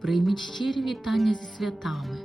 Прийміть щирі вітання зі святами,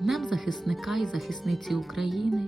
Днем захисника і захисниці України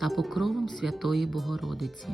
та покровом Святої Богородиці.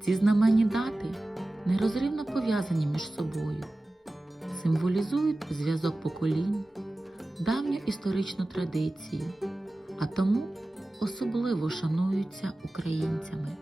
Ці знаменні дати нерозривно пов'язані між собою, символізують зв'язок поколінь, давню історичну традицію, а тому особливо шануються українцями.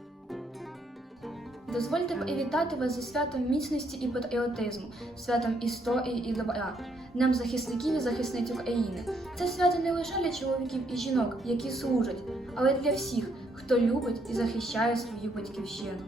Дозвольте привітати вас зі святом міцності і патріотизму, святом історії і добра, Днем захисників і захисниць України. Це свято не лише для чоловіків і жінок, які служать, але й для всіх, хто любить і захищає свою батьківщину.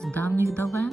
З давніх давен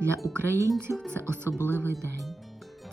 для українців це особливий день.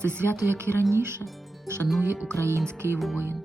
Це свято, як і раніше, шанує український воїн,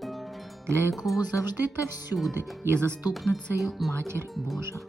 для якого завжди та всюди є заступницею Матір Божа.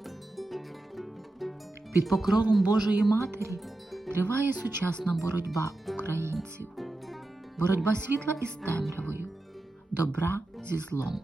Під покровом Божої Матері триває сучасна боротьба українців, боротьба світла із темрявою, добра зі злом.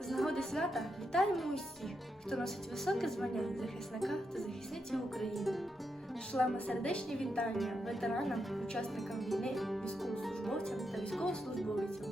З нагоди свята вітаємо усіх, хто носить високе звання захисника та захисниці України. Шлемо сердечні вітання ветеранам, учасникам війни, військовослужбовцям та військовослужбовицям.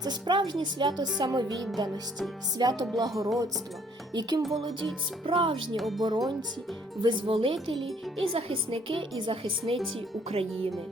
Це справжнє свято самовідданості, свято благородства, яким володіють справжні оборонці, визволителі і захисники і захисниці України.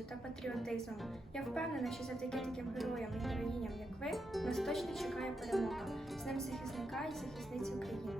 Мужністю та патріотизмом. Я впевнена, що завдяки таким героям і героїням, як ви, нас точно чекає перемога з ним захисника і захисниці України.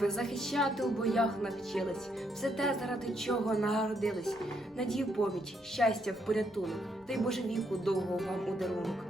Ви захищати у боях навчились, все те, заради чого нагородились. Надію поміч, щастя в порятунок, та й Боже віку довго вам у дарунок.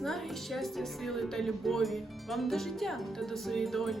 Наснаги, щастя, сили та любові вам до життя та до своєї долі,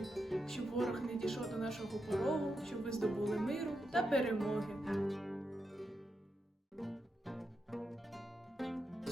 щоб ворог не дійшов до нашого порогу, щоб ви здобули миру та перемоги.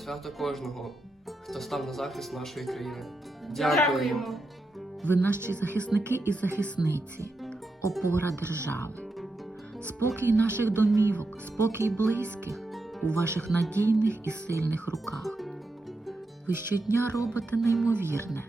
Свято кожного, хто став на захист нашої країни. Дякуємо! Ви наші захисники і захисниці, опора держави, спокій наших домівок, спокій близьких у ваших надійних і сильних руках. Ви щодня робите неймовірне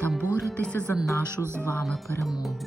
та боретеся за нашу з вами перемогу.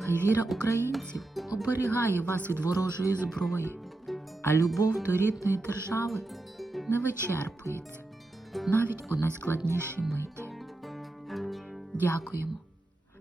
Хай віра українців оберігає вас від ворожої зброї, а любов до рідної держави не вичерпується навіть у найскладніші миті. Дякуємо,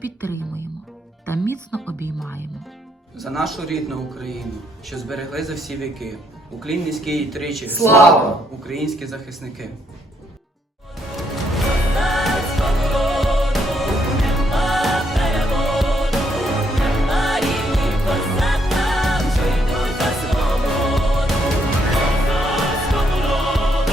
підтримуємо та міцно обіймаємо. За нашу рідну Україну, що зберегли за всі віки. Уклін низький і тричі. Слава! Українські захисники!